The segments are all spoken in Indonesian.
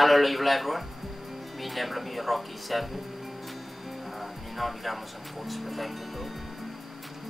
Hello live everyone, mi name is Rocky Sergio. Ah, mi nom digamos en coach बताई हूँ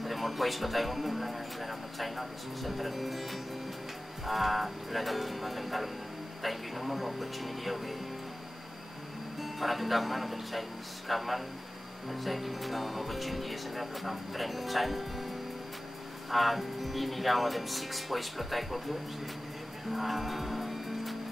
तो मोर कोई बताई हूँ तो मैं लगा मैं चाइना के स्पेशल तरह लगा मतलब dalam thank you nomor opportunity dia we para tu gaman untuk saya gaman saya kita opportunity sebenarnya program trend China. Ah, mi mi gaman dem six boys plotai ah, kudu.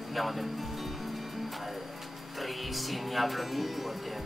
Mi gaman dem three senior ni, or them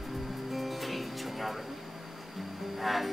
three junior ni. And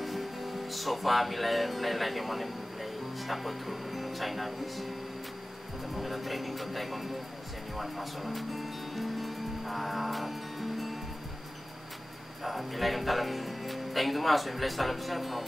so far, milay milay like yung mga milay stop ko through China is. Ito mga kita training ko taekwondo, semi one muscle lang. Ah, ah, milay yung talang tayong dumaso, milay sa labis from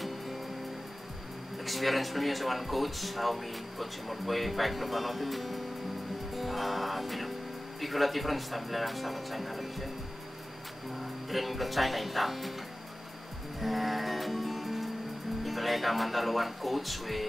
experience from you as one coach, how me coach mo boy back to. Piccola peculiar difference हामीलाई राख्छ अब चाइनालाई विषय training the China in town. And if like I'm under one coach, we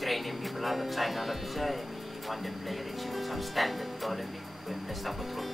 training people out of China, like we say, we want them play achieve some standard to Olympic when they start control.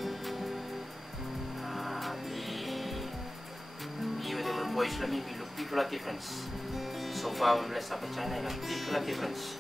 We with the boys, let. So far, we blessed up China, a particular difference.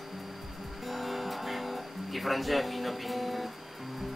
Uh, difference, we not been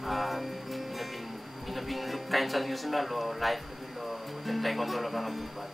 Ah, uh, mina bin mina bin look kain sa news na lo life ko lo den taekwondo lo bang buat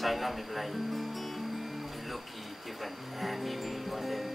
China mình play look different. And maybe one then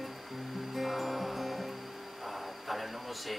uh, ah, uh, ah, talent mo si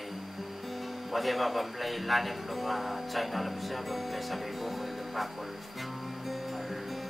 whatever bang play lanem lo uh, China lo bisa bang play sa bebo mo lo pakol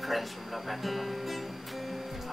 friends mo lo pa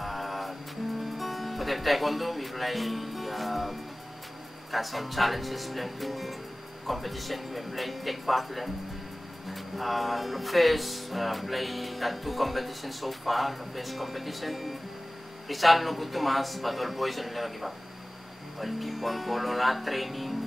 uh, thể if taekwondo we play uh, got some challenges to competition we play take part then uh, first uh, play got two competitions so far the first competition Rizal no good to mas but all boys and never give up all keep on follow la training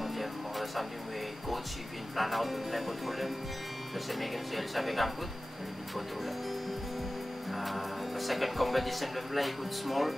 or there more something we coach you been plan out to play control them kasi make him sell sabi kamput been control them uh, the second competition we play good small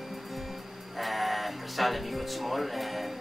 and the salary was small and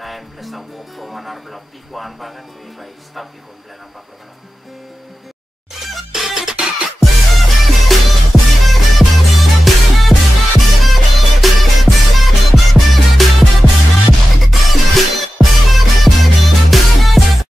I am blessed to from one hour block peak one bagan whereby stop the whole block and back